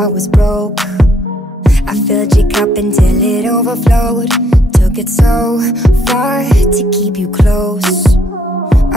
heart was broke. I filled your cup until it overflowed. Took it so far to keep you close.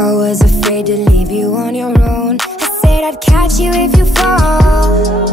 I was afraid to leave you on your own. I said I'd catch you if you fall.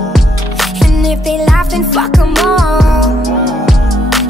And if they laugh then fuck them all.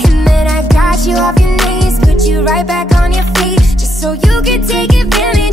And then I got you off your knees Put you right back on your feet Just so you could take advantage.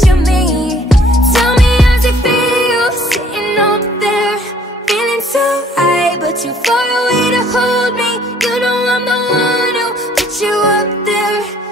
So high, but too far away to hold me. You know I'm the one who put you up there.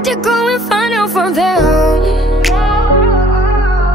had to go and find out from them.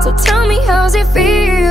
So tell me how's it feel?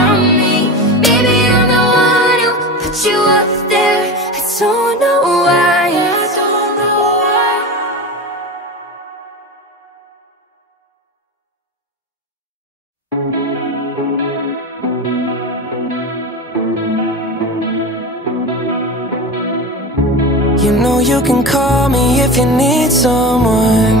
If you need someone.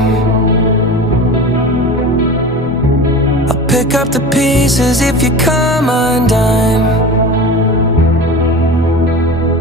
I'll pick up the pieces if you come undone.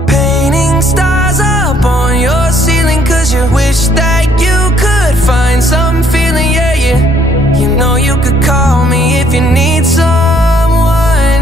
Painting stars up on your ceiling, cause you wish that you could find some feeling, yeah, yeah. You know you could call me if you need someone.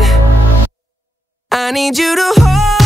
I need you to hold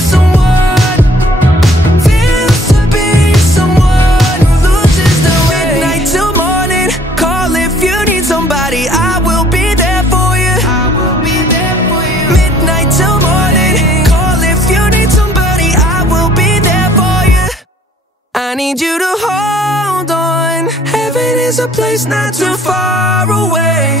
need you to hold on. Heaven is a place not too far away.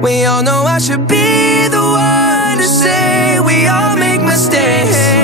We all know I should be the one to say we all make mistakes.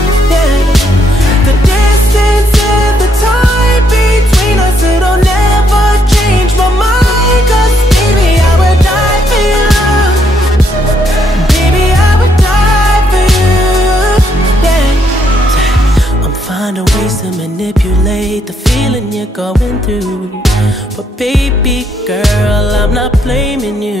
I'm not blaming you.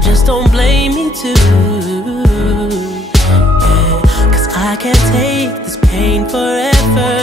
Just don't blame me too. Yeah. Cause I can't take this pain forever.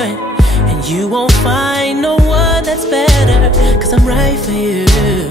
And you won't find no one that's better. Cause I'm right for you,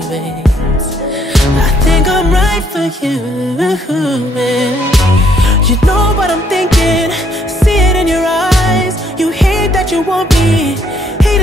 babe. I think I'm right for you. Yeah. You know what I'm thinking. See it in your eyes. You hate that you want me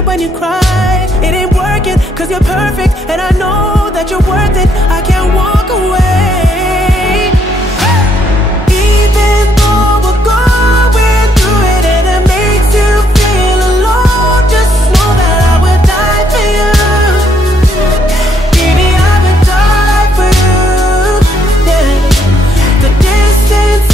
it when you cry. It ain't working, cause you're perfect, and I know that you're worth it. I can't walk away.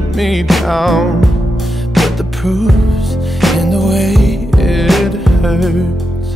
let me down. But the proof's in the way it hurts.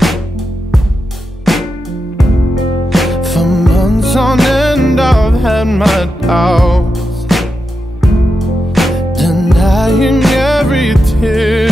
For months on end I've had my doubts. Denying every tear.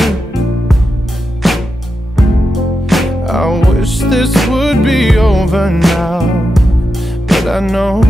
I wish this would be over now. But I know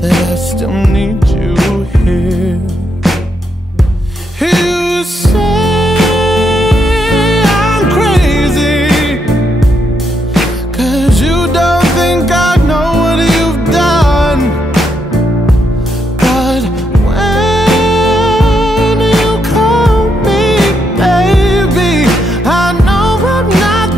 that I still need you here.